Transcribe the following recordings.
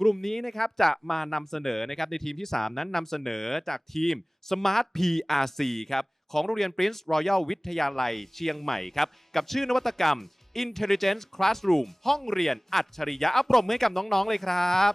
กลุ่มนี้นะครับจะมานำเสนอนะครับในทีมที่ 3 นั้นนำเสนอจากทีม Smart PRC ครับของโรงเรียน Prince Royal วิทยาลัยเชียงใหม่ครับ กับชื่อนวัตกรรม Intelligence Classroom ห้องเรียนอัจฉริยะอาปรบมือให้กับน้อง ๆ เลยครับ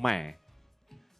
แหม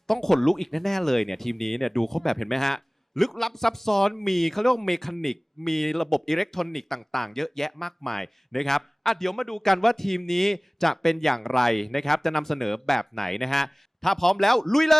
ต้องขนลุกอีกแน่ ๆ เลยเนี่ย ทีมนี้เนี่ยดูเขาแบบเห็นไหมฮะ ลึกลับซับซ้อนมีเขาเรียกว่าเมคานิก มีระบบอิเล็กทรอนิกส์ต่างๆ เยอะแยะมากมายนะครับอะเดี๋ยวมาดูกันว่าทีมนี้จะเป็นอย่างไรนะครับ จะนำเสนอแบบไหนนะฮะ ถ้าพร้อมแล้วลุยเล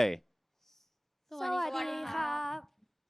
ย สวัสดีครับ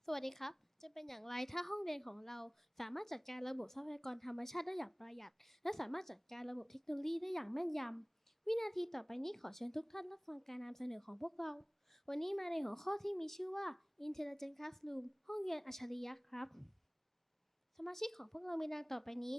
สวัสดีครับ จะเป็นอย่างไรถ้าห้องเรียนของเราสามารถจัดการระบบทรัพยากรธรรมชาติได้อย่างประหยัด และสามารถจัดการระบบเทคโนโลยีได้อย่างแม่นยำ วินาทีต่อไปนี้ขอเชิญทุกท่านรับฟังการนำเสนอของพวกเรา วันนี้มาในหัวข้อที่มีชื่อว่า Intelligent Classroom ห้องเรียนอัจฉริยะครับ สมาชิกของพวกเรามีดังต่อไปนี้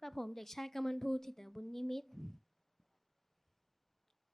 กระผมเด็กชายกมลภูถิตบุญนิมิตร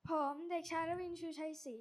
ผมเด็กชายรวินทร์ชูชัยศรี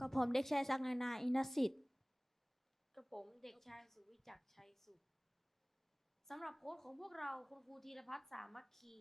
กับผมเด็กชายสักนานาอินทสิทธิ์กับผมเด็กชายสุวิจักรชัยสุขสำหรับโค้ดของพวกเราคุณครูธีรพัฒน์สามัคคี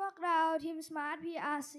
พวกเราทีม Smart PRC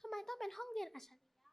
ทำไมต้องเป็นห้องเรียนอัจฉริยะ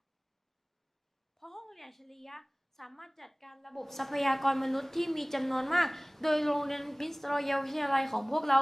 เพราะห้องเรียนอัจฉริยะสามารถจัดการระบบทรัพยากรมนุษย์ที่มีจำนวนมาก โดยโรงเรียนพินสรอยวิทยาลัยของพวกเรา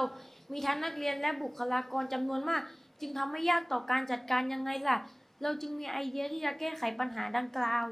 มีทั้งนักเรียนและบุคลากรจำนวนมาก จึงทำให้ยากต่อการจัดการยังไงล่ะ เราจึงมีไอเดียที่จะแก้ไขปัญหาดังกล่าว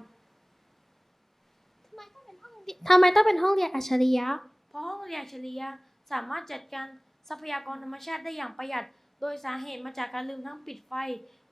ทำไมต้องเป็นห้องเรียนทำไมต้องเป็นห้องเรียนอัจฉริยะ เพราะห้องเรียนอัจฉริยะสามารถจัดการทรัพยากรธรรมชาติได้อย่างประหยัด โดยสาเหตุมาจากการลืมทั้งปิดไฟ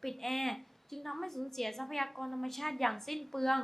ปิดแอร์ จึงทำให้สูญเสียทรัพยากรธรรมชาติอย่างสิ้นเปลือง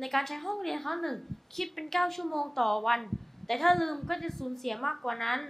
ในการใช้ห้องเรียนครั้งหนึ่ง คิดเป็น 9 ชั่วโมงต่อวัน แต่ถ้าลืมก็จะสูญเสียมากกว่านั้น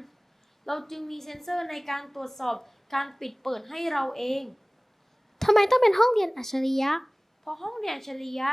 เราจึงมีเซ็นเซอร์ในการตรวจสอบการปิดเปิดให้เราเอง ทำไมต้องเป็นห้องเรียนอัจฉริยะ เพราะห้องเรียนอัจฉริยะ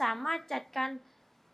สามารถจัดการ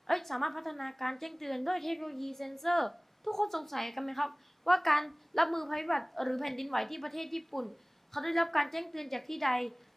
เอ้ยสามารถพัฒนาการแจ้งเตือนด้วยเทคโนโลยีเซ็นเซอร์ ทุกคนสงสัยกันไหมครับ ว่าการรับมือภัยพิบัติหรือแผ่นดินไหวที่ประเทศญี่ปุ่น เขาได้รับการแจ้งเตือนจากที่ใด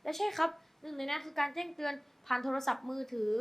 และใช่ครับ หนึ่งในนั้นคือการแจ้งเตือนผ่านโทรศัพท์มือถือ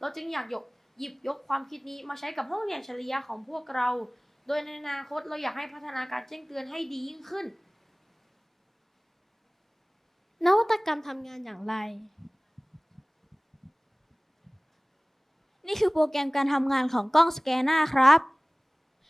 เราจึงอยากยกหยิบยกความคิดนี้มาใช้กับห้องเรียนอัจฉริยะของพวกเรา โดยในอนาคตเราอยากให้พัฒนาการแจ้งเตือนให้ดียิ่งขึ้น นวัต กรรมทำงานอย่างไร นี่คือโปรแกรมการทำงานของกล้องสแกนหน้าครับ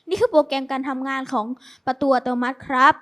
นี่คือโปรแกรมการทำงานของประตูอัตโนมัติครับ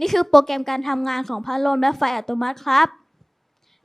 นี่คือโปรแกรมการทำงานของพัดลมและไฟอัตโนมัติครับ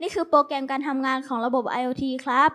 นี่คือโปรแกรมการทำงานของระบบ IoT ครับ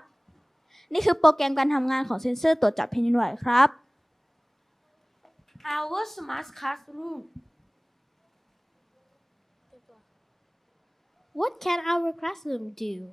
นี่คือโปรแกรมการทำงานของเซ็นเซอร์ตรวจจับแผ่นดินไหวครับ Our Smart Classroom What can our classroom do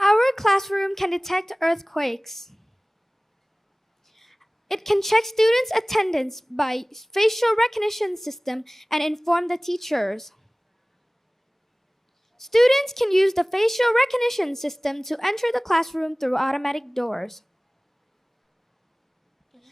Our classroom can detect earthquakes. It can check students' attendance by facial recognition system and inform the teachers. Students can use the facial recognition system to enter the classroom through automatic doors.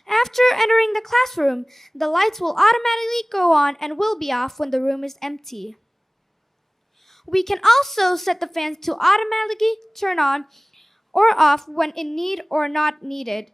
After entering the classroom, the lights will automatically go on and will be off when the room is empty. We can also set the fans to automatically turn on or off when in need or not needed.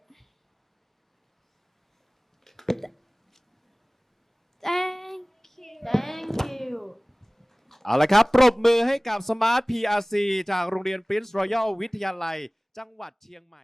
Thank you. Thank you เอาละครับ ปรบมือให้กับ Smart PRC จากโรงเรียน Prince Royal วิทยาลัย จังหวัดเชียงใหม่